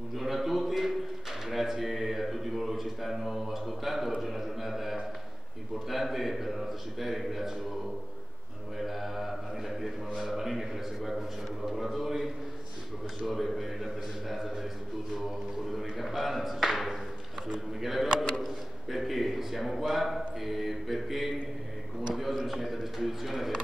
Buongiorno a tutti, grazie a tutti coloro che ci stanno ascoltando. Oggi è una giornata importante per la nostra città e ringrazio Manuela, l'architetto Manuela Panini per essere qua con i suoi collaboratori, il professore per rappresentanza dell'Istituto Corridori Campana, l'assessore Turismo Michele Agropio, perché siamo qua e perché eh, il Comune di Osimo ci mette a disposizione del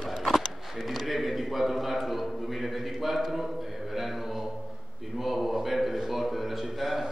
FAI. 23 e 24 marzo 2024 eh, verranno di nuovo aperte le porte della città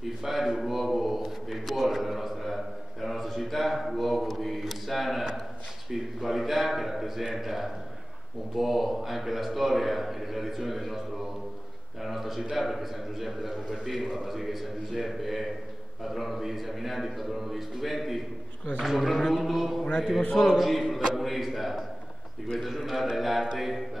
il FAI, un luogo del cuore della nostra, della nostra città, un luogo di sana spiritualità che rappresenta un po' anche la storia e le tradizioni del nostro, della nostra città, perché San Giuseppe da Copertino, la Basilica di San Giuseppe è patrono degli esaminanti, patrono degli studenti, Scusa, soprattutto un attimo eh, solo. oggi protagonista di questa giornata è l'arte, la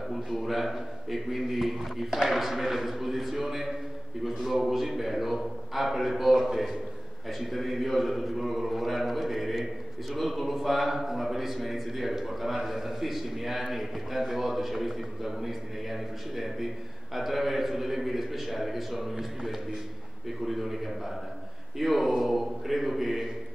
cultura e quindi il FAI che si mette a disposizione di questo luogo così bello apre le porte ai cittadini di oggi, a tutti coloro che lo vorranno vedere e soprattutto lo fa con una bellissima iniziativa che porta avanti da tantissimi anni e che tante volte ci ha visti protagonisti negli anni precedenti attraverso delle guide speciali che sono gli studenti del corridoio di Campana. Io credo che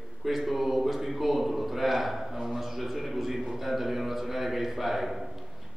questo, questo incontro tra un'associazione così importante a livello nazionale che è il FAI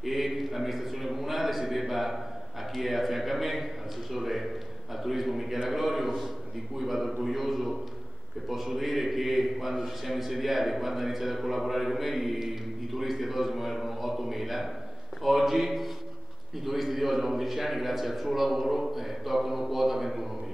e l'amministrazione comunale si debba a chi è a fianco a me, all'assessore al turismo Michele Aglorio, di cui vado orgoglioso che posso dire che quando ci siamo insediati, quando ha iniziato a collaborare con me, i, i turisti ad Osimo erano 8.000, oggi i turisti di Osimo a 11 anni, grazie al suo lavoro, eh, toccano quota 21.000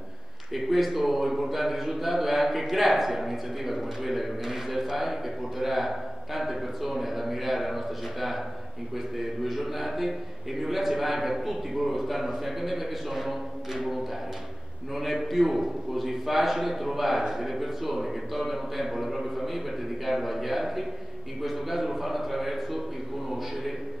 e questo importante risultato è anche grazie a un'iniziativa come quella che organizza il FAI che porterà tante persone ad ammirare la nostra città in queste due giornate e il mio grazie va anche a tutti coloro che stanno a fianco a me perché sono dei volontari. Non è più così facile trovare delle persone che tolgano tempo alle proprie famiglie per dedicarlo agli altri, in questo caso lo fanno attraverso il conoscere,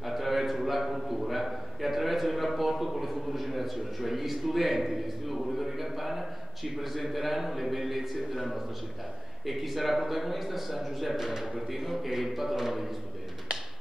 attraverso la cultura e attraverso il rapporto con le future generazioni, cioè gli studenti dell'Istituto Corridore di Campana ci presenteranno le bellezze della nostra città e chi sarà protagonista? San Giuseppe da Copertino che è il patrono degli studenti.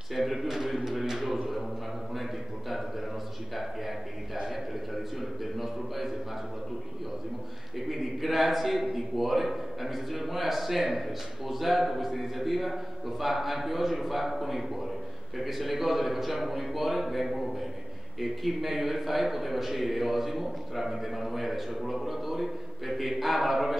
Sempre più il turismo religioso è una componente importante della nostra città e anche in Italia, per le tradizioni del nostro paese, ma soprattutto di Osimo. E quindi grazie di cuore, l'amministrazione comunale ha sempre sposato questa iniziativa, lo fa anche oggi, lo fa con il cuore, perché se le cose le facciamo con il cuore vengono bene e chi meglio del FAI poteva scegliere Osimo tramite Emanuele e i suoi collaboratori perché ama la propria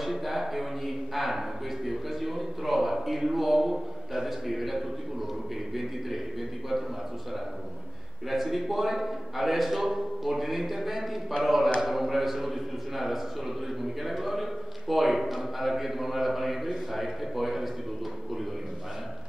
città e ogni anno in queste occasioni trova il luogo da descrivere a tutti coloro che il 23 e il 24 marzo saranno con. Grazie di cuore, adesso ordine di interventi, parola per un breve saluto istituzionale all'assessore al turismo Michele Glorio, poi all'architetto Manuela Panini per il FAI e poi all'istituto Corridori Campana.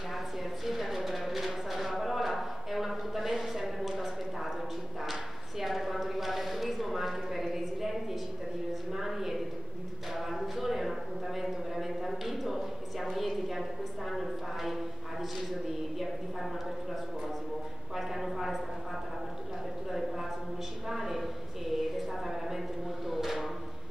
Grazie al Sindaco per avermi passato la parola. È un appuntamento sempre molto aspettato in città, sia per quanto riguarda il turismo ma anche per i residenti, i cittadini osimani e di, di tutta la Valmusone. È un appuntamento veramente ambito e siamo lieti che anche quest'anno il FAI ha deciso di, di, di fare un'apertura su Osimo. Qualche anno fa è stata fatta l'apertura del Palazzo Municipale ed è stata veramente molto,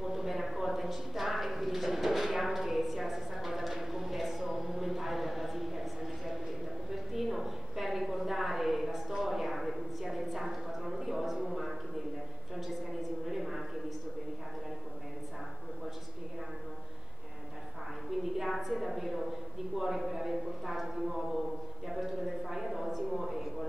molto ben accolta in città e quindi ci auguriamo che sia la stessa cosa per il complesso monumentale della Basilica di San Giuseppe da Copertino per ricordare la storia sia del santo patrono di Osimo ma anche del francescanesimo nelle Marche visto che ricade la ricorrenza come poi ci spiegheranno eh, dal FAI quindi grazie davvero di cuore per aver portato di nuovo le aperture del FAI ad Osimo e buon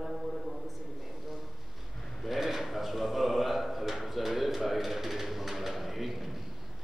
lavoro e buon proseguimento Bene, passo la parola al responsabile del FAI l'architetto Manuela Panini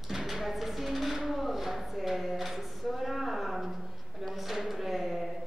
Grazie Sindaco, grazie Assessora, abbiamo sempre eh,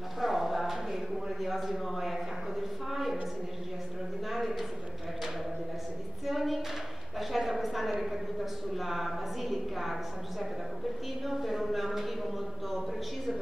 la prova che il Comune di Osimo è a fianco del FAI, è una sinergia straordinaria che si perpetua da diverse edizioni. La scelta quest'anno è ricaduta sulla Basilica di San Giuseppe da Copertino per un motivo molto preciso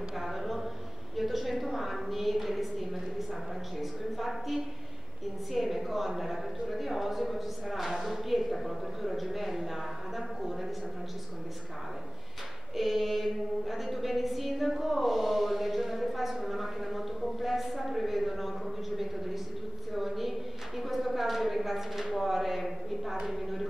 ricadono gli 800 anni delle stimmate di San Francesco. Infatti insieme con l'apertura di Osimo ci sarà la doppietta con l'apertura gemella ad Ancona di San Francesco in Scale. E, ha detto bene il sindaco, le giornate fa sono una macchina molto complessa, prevedono il coinvolgimento delle istituzioni. In questo caso io ringrazio di cuore i padri minori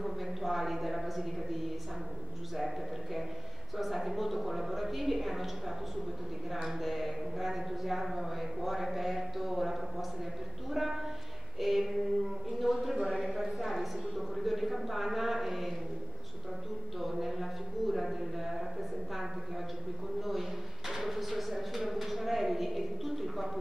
conventuali della Basilica di San Giuseppe perché sono stati molto collaborativi e hanno accettato subito grande, con grande entusiasmo e cuore aperto la proposta di apertura. E, ehm, inoltre vorrei ringraziare l'Istituto Corridoio di Campana e soprattutto nella figura del rappresentante che oggi è qui con noi, il professor Serafino Bucciarelli e di tutto il corpo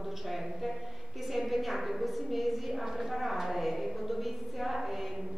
docente che si è impegnato in questi mesi a preparare con dovizia eh,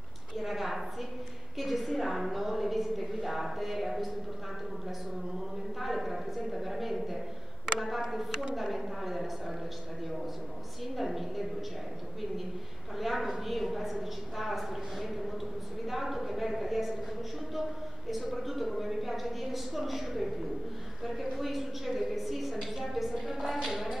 i ragazzi che gestiranno le visite guidate a questo importante complesso monumentale che rappresenta veramente una parte fondamentale della storia della città di Osimo, sin dal 1200. Quindi parliamo di un pezzo di città storicamente molto consolidato che merita di essere conosciuto e soprattutto, come mi piace dire, sconosciuto in più. Perché poi succede che sì, San Giuseppe è sempre aperto, ma in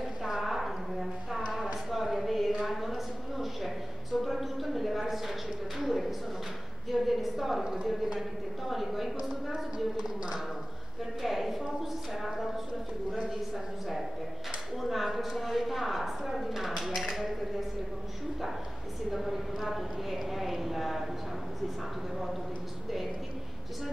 realtà, in realtà la storia vera non la si conosce, soprattutto nelle varie sfaccettature che sono di ordine storico, di ordine architettonico e in questo caso di ordine umano perché il focus sarà proprio sulla figura di San Giuseppe, una personalità straordinaria che merita di essere conosciuta, sindaco ha ricordato che è il diciamo così, santo devoto degli studenti, ci sono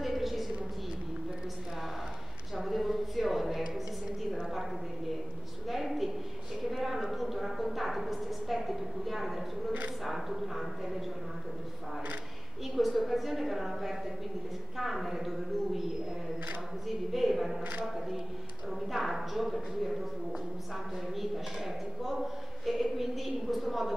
dei precisi motivi per questa diciamo, devozione così sentita da parte degli, degli, studenti e che verranno appunto raccontati questi aspetti peculiari della figura del santo durante le giornate del FAI. In questa occasione verranno aperte quindi le camere dove lui eh, diciamo così, viveva in una sorta di romitaggio, perché lui era proprio un santo eremita scettico e, e quindi in questo modo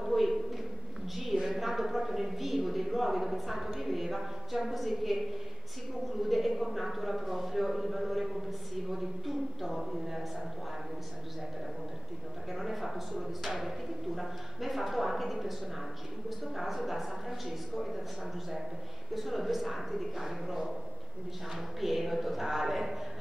poi giro, entrando proprio nel vivo dei luoghi dove il santo viveva, diciamo così che si conclude e connatura proprio il valore complessivo di tutto il santuario di San Giuseppe da Convertino, perché non è fatto solo di storia di architettura, ma è fatto anche di personaggi, in questo caso da San Francesco e da San Giuseppe, che sono due santi di calibro diciamo pieno e totale,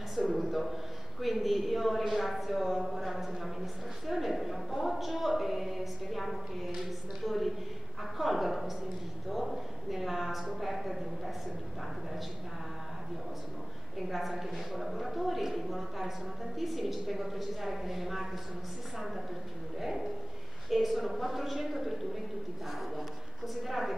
assoluto. Quindi io ringrazio ancora l'amministrazione per l'appoggio e speriamo che i visitatori accolgano questo invito nella scoperta di un pezzo importante della città di Osimo. Ringrazio anche i miei collaboratori, i volontari sono tantissimi, ci tengo a precisare che nelle Marche sono 60 aperture e sono 400 aperture in tutta Italia. Considerate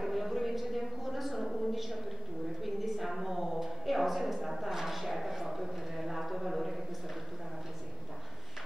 che nella provincia di Ancona sono 11 aperture, quindi siamo, e Osimo è stata scelta proprio per l'alto valore che questa apertura rappresenta.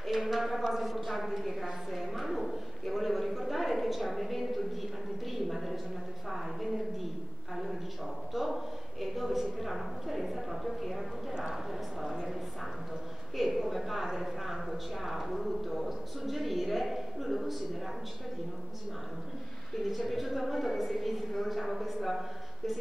E un'altra cosa importante che grazie a Manu che volevo ricordare è che c'è un evento di anteprima delle giornate FAI venerdì alle ore 18 e dove si terrà una conferenza proprio che racconterà della storia del santo che come padre Franco ci ha voluto suggerire lui lo considera un cittadino musulmano quindi ci è piaciuto molto questo inizio diciamo, questa, questa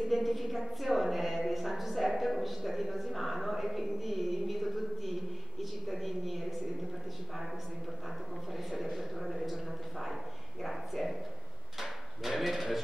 identificazione di San Giuseppe come cittadino osimano e quindi invito tutti i cittadini e residenti a partecipare a questa importante conferenza di apertura delle giornate FAI. Grazie.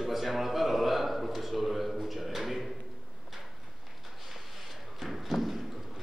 Adesso passiamo la parola al professor Bucciarelli.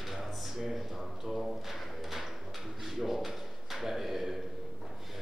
Grazie, tanto eh, a tutti. Io, beh, eh,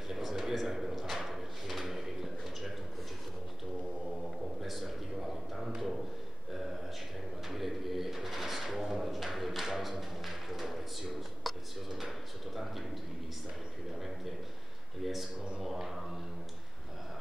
le cose da dire sarebbero tante perché il progetto è un progetto molto complesso e articolato. Intanto eh, ci tengo a dire che la scuola, le giornate del quali sono molto preziose, prezioso sotto tanti punti di vista perché veramente riescono a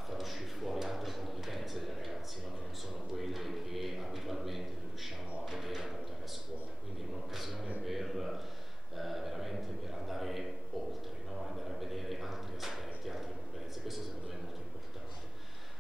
far uscire fuori altre competenze dei ragazzi, no? che non sono quelle che abitualmente riusciamo a vedere a portare a scuola. Quindi è un'occasione per eh, veramente per andare oltre, no? andare a vedere altri aspetti, altre competenze. Questo secondo me è molto importante.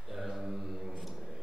Um,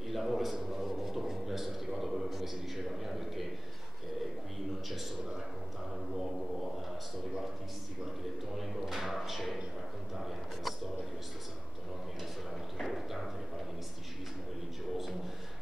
il lavoro è stato un lavoro molto complesso, articolato proprio come si diceva prima, perché eh, qui non c'è solo da raccontare un luogo uh, storico-artistico, architettonico, ma c'è da raccontare anche la storia di questo santo no? che è una storia molto importante, che parla di misticismo religioso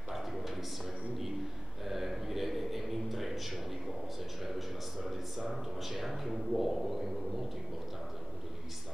particolarissimo e quindi eh, come dire, è, è, un intreccio di cose, cioè dove c'è la storia del santo, ma c'è anche un luogo che è un luogo molto importante dal punto di vista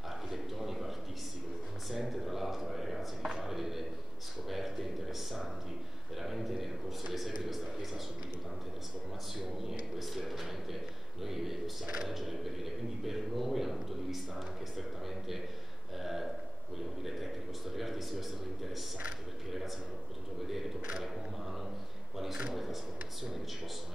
architettonico, artistico, che consente tra l'altro ai ragazzi di fare delle scoperte interessanti. Veramente nel corso dei secoli questa chiesa ha subito tante trasformazioni e queste ovviamente noi le possiamo leggere e vedere. Quindi per noi dal punto di vista anche strettamente eh, vogliamo dire tecnico, storico artistico, è stato interessante perché i ragazzi hanno potuto vedere, toccare con mano quali sono le trasformazioni che ci possono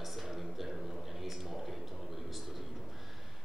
essere all'interno di un organismo architettonico di questo tipo.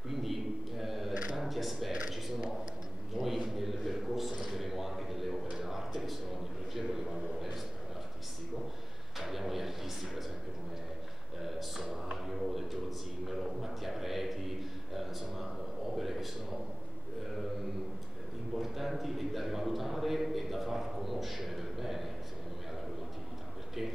Quindi eh, tanti aspetti, ci sono, noi nel percorso noteremo anche delle opere d'arte che sono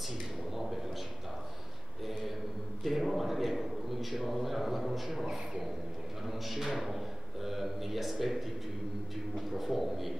simbolo no, per la città, ehm, che però magari, ecco, come dicevamo, non la conoscevano a fondo, la conoscevano eh, negli aspetti più, più, profondi.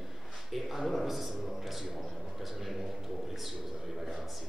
E allora questa è stata un'occasione, un'occasione molto preziosa per i ragazzi.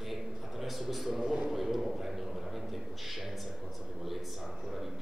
E attraverso questo lavoro poi loro prendono veramente coscienza e consapevolezza ancora di più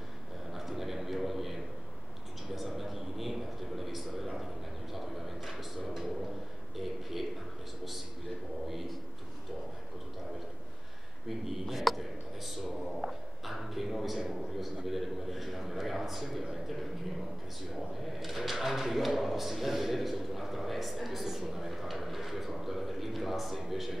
curioso di vedere come reagiranno i ragazzi, ovviamente perché è un'occasione, anche io ho la possibilità di vederli sotto un'altra veste, questo è fondamentale, perché io sono ancora per lì in classe invece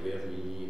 vederli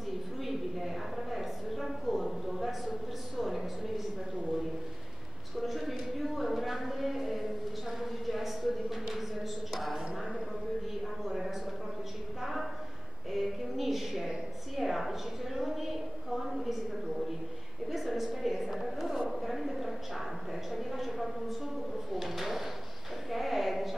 così fruibile attraverso il racconto verso persone che sono i visitatori.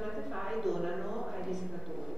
giornate fa e donano ai visitatori.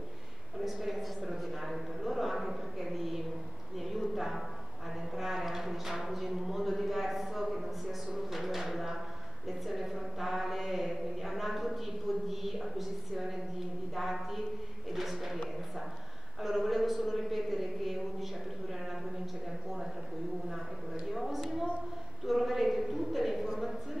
È un'esperienza straordinaria per loro anche perché li, li aiuta ad entrare anche diciamo così, in un mondo diverso che non sia solo quello della lezione frontale, quindi è un altro tipo di acquisizione di, di dati e di esperienza. Allora, volevo solo ripetere che 11 aperture nella provincia di Ancona, tra cui una è quella di Osimo. Troverete tutte le informazioni